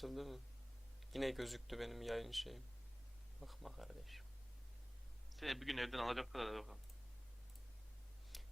Açıldı mı? Yine gözüktü benim yayın şeyim. Bakma kardeşim. Seni bir gün evden alacaklar hadi bakalım.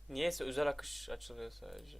Niyeyse özel akış açılıyor sadece.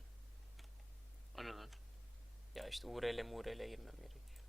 Aynen öyle. Ya işte URL murele girmem gerekiyor.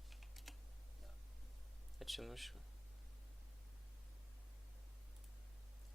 Açılmış mı?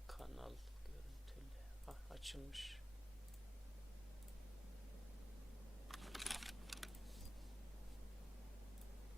Kanal görüntüle. Ah açılmış.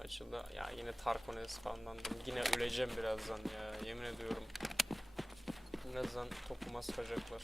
Açıldı. Ya yine Tarkonet spamlandım. Yine öleceğim birazdan ya. Yemin ediyorum. Birazdan topuma sıkacaklar.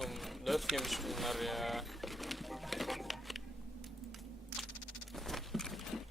Oğlum yemiş bunlar ya.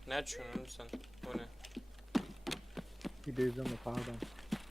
Ne açıyorsun oğlum sen? O ne? Video izleme pardon.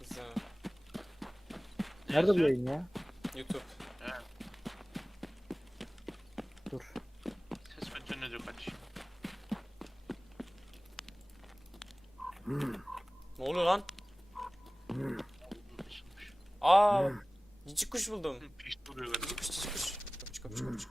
İzleme. Nerede bu yayın ya? YouTube. Evet. Dur. Ses ne diyor kaç? Ne oluyor lan? Aa, cicik kuş buldum. Hı, Piş duruyor galiba. Cicik kuş, Kapıcık, kapıcık, kapıcık.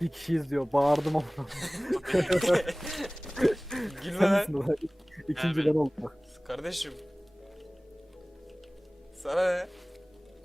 Bir kişi izliyor. Bağırdım ama. Gülme Sen lan. misin lan? İkinci ben oldum. Kardeşim. Sana ne?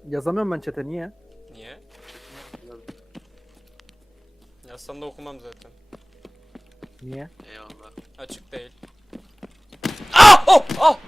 Yazamıyorum ben chat'e niye? Niye? Yazsam da okumam zaten. Niye? Eyvallah. Açık değil. Ah! Oh! Ah!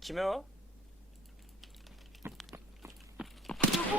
Kime o?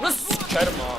Nasıl sikerim ha?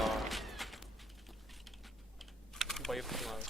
Bayılttım abi.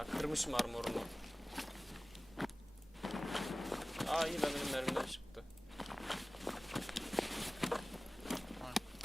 Ya kırmışım armorumu. Aa iyi lan benim mermiden çıktı.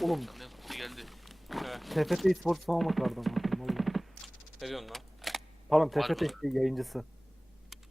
Oğlum Senden kutu geldi. Evet. TFT eSports falan bakardım. Vallahi. Ne diyorsun lan? Pardon Var TFT yayıncısı.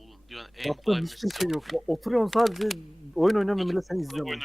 Oğlum diyorsun en kolay Yaptığın hiçbir şey yok. Ya Oturuyorsun sadece oyun oynuyorsun millet seni izliyor. Oyun.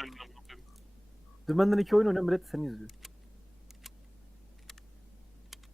Dümenden iki oyun oynuyorum millet seni izliyor.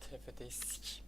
TFT'yi sik.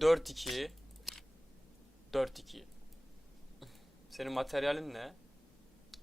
4-2 4-2 Senin materyalin ne?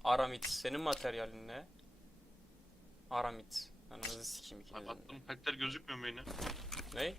Aramit. Senin materyalin ne? Aramit. Ananızı sikeyim ikinizin. attım kalpler gözükmüyor mu yine? Ne?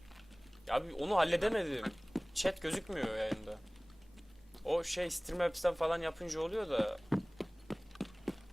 Ya abi onu halledemedim. Chat gözükmüyor yayında. O şey StreamYard'den falan yapınca oluyor da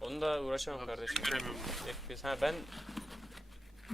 onu da uğraşamam Abi, kardeşim. Göremiyorum. FPS. Ha ben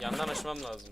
yandan açmam lazım.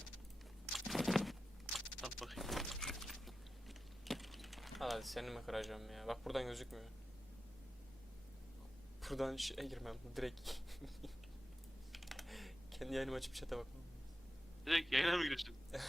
Bak bakayım. Hadi seni mi kıracağım ya? Bak buradan gözükmüyor. Buradan şeye girmem direkt. Kendi yayınımı açıp chat'e bakmam. Direkt yayına mı giriştin?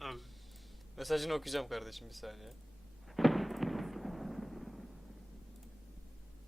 Abi. Mesajını okuyacağım kardeşim bir saniye.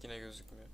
Yine gözükmüyor.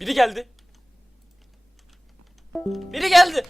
Biri geldi. Biri geldi.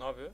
Ne yapıyor?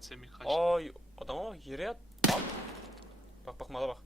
Semih kaç. Ay adama bak yere yat. Al. Bak bak mala bak.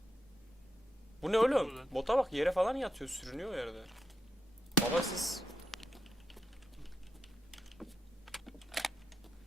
Bu ne oğlum? Bota bak yere falan yatıyor sürünüyor yerde. Baba siz.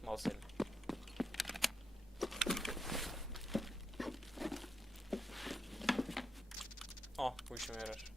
Mal seni. Ah bu işime yarar.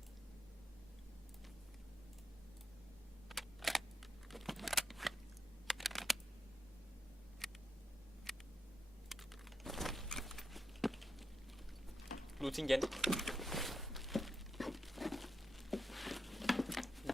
Lutingen.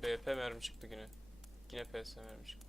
BP mermi çıktı yine. Yine PS mermi çıktı.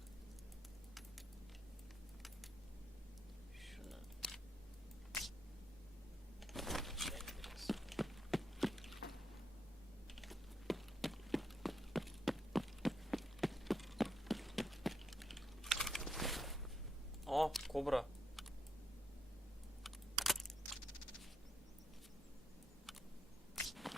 Aa, kobra.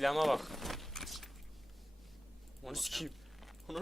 Silahıma bak. Onu sikeyim. Onu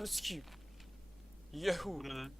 ne lan?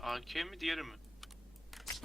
AK mi diğeri mi?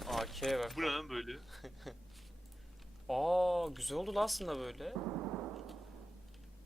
AK ver. Bu ne lan böyle? Aa güzel oldu lan aslında böyle.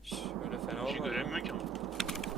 Şöyle fena Bir şey olmadı. göremiyorum ki ama.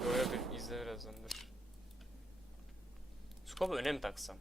Yo yo bir izle birazdan dur. Scope'u öne mi taksam?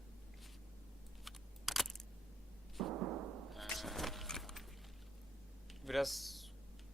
Biraz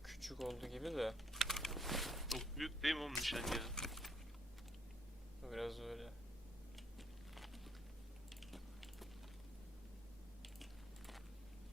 küçük oldu gibi de. Çok büyük değil mi oğlum nişan ya? Biraz öyle.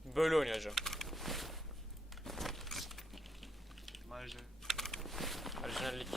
Böyle oynayacağım. Marjı. Orijinallik.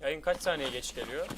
Yayın kaç saniye geç geliyor?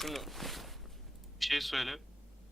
Şunu Bir şey söyle.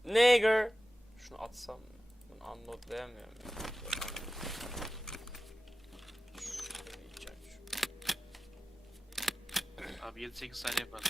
Nigger. Şunu atsam mı? Bunu unloadlayamıyorum. Abi 7-8 saniye falan.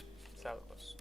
Sağlık olsun.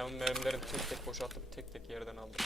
Silahın mermilerini tek tek boşaltıp tek tek yerden aldım.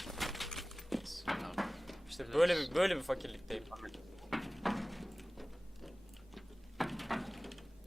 İşte böyle bir böyle bir fakirlikteyim.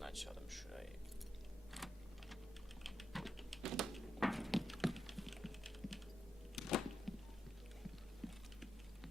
Açalım şurayı.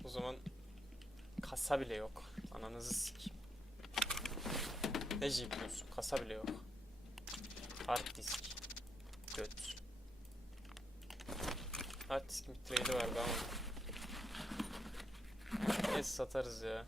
O zaman kasa bile yok. Ananızı sikeyim. Ne GPU'su? Kasa bile yok. Hard disk. Göt. Hard disk mitrade'i vardı ama. Neyse satarız ya.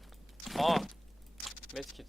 Aa! Medkit.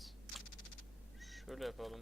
Şöyle yapalım.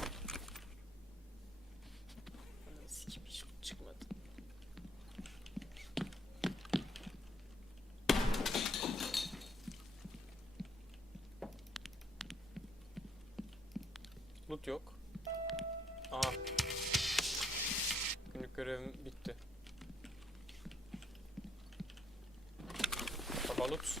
Babalut.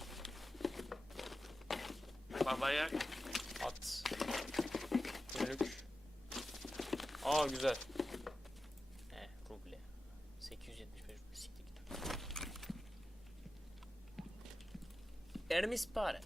Babaya At. Günlük. Aa güzel. He ruble. 875 ruble siktir git. Ermis para.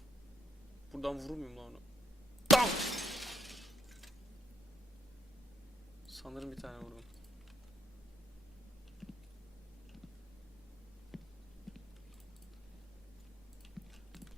Buradan vurur muyum lan onu? Bam! Sanırım bir tane vurdum.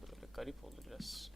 Böyle garip oldu biraz.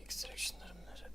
Extraction'larım nerede?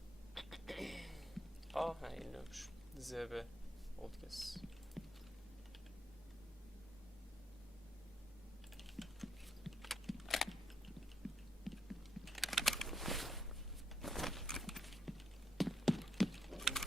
Aa ha yeniliyormuş. ZB. Old guess.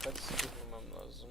Kaç skill vurmam lazım?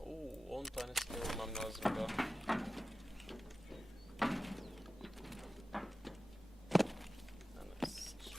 Oo 10 tane skill vurmam lazım daha. Ananı sikeyim.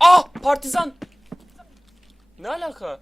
Ah! Partizan! Ne alaka?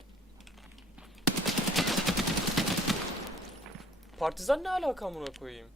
Partizan ne alaka amına koyayım?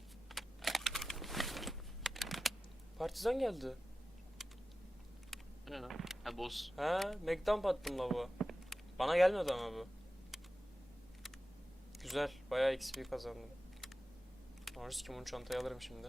Partizan geldi. Ne lan? Ha boss. He, Mac'dan battım la bu. Bana gelmedi ama bu. Güzel, bayağı XP kazandım. Norris kim onu çantaya alırım şimdi.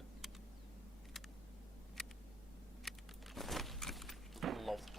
Lavuk.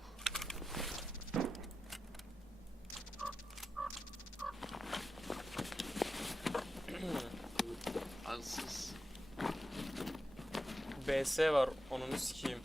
BS var onunu sikeyim.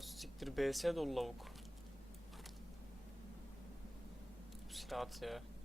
Siktir BS dolu lavuk. Silah at ya.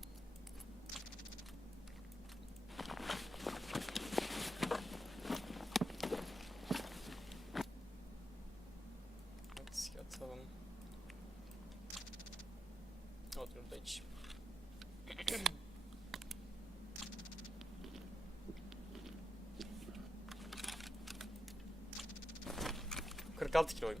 46 kilo oyun.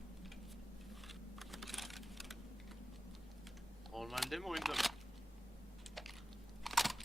Normalde mi oyunda mı?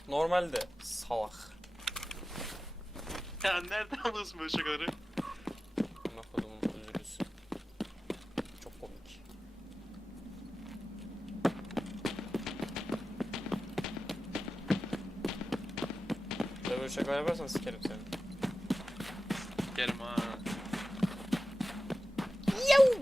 Normalde. Salak. Ya nereden alıyorsun böyle şakaları? Amına kodumun üzülüsü. Çok komik. Bir de Böyle şaka yaparsan sikerim seni. Sikerim ha.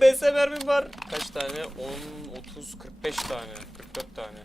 BS mermim var. Kaç tane? 10, 30, 45 tane. 44 tane.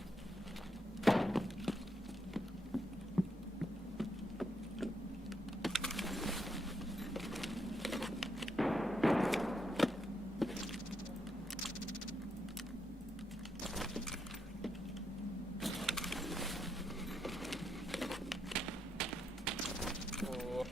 Oo. Ya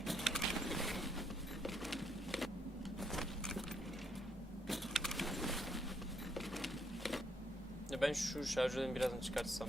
ben şu şarjörden birazını çıkartsam.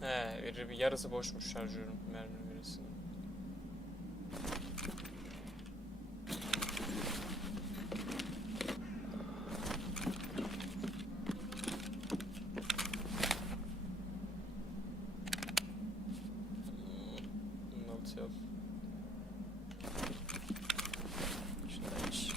He, yarısı boşmuş şarjörün mermi verisinin. Hmm, altı yap. Şunu da iç.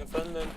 Efendim.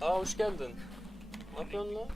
Aa hoş geldin. Ne yapıyorsun lan?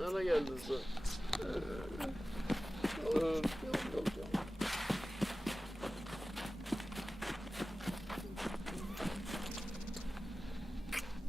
Nereye geldin sen?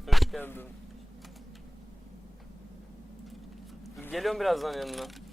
Hoş geldin. Geliyorum birazdan yanına.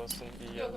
Olasın, iyi geldi.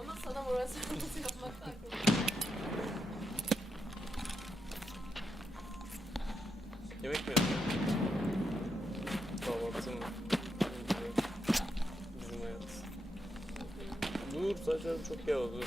ama sana moral sarılması yapmak da aklımda. Yemek mi yapıyorsun? Kahvaltı mı? Bizim hayat. Dur saçlarım çok yağlı dur.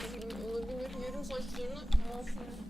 Olabilir. Yarım saçlarını mahvolur.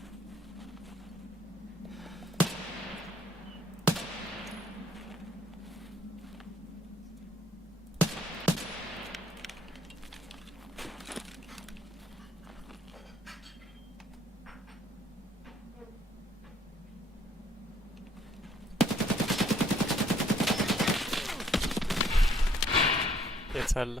Yeterli.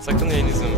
Sakın yayın izleme.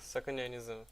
Sakın yayın izleme.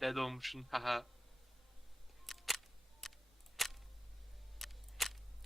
Dead olmuşsun. Haha.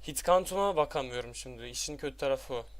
Hit count'uma bakamıyorum şimdi. İşin kötü tarafı o.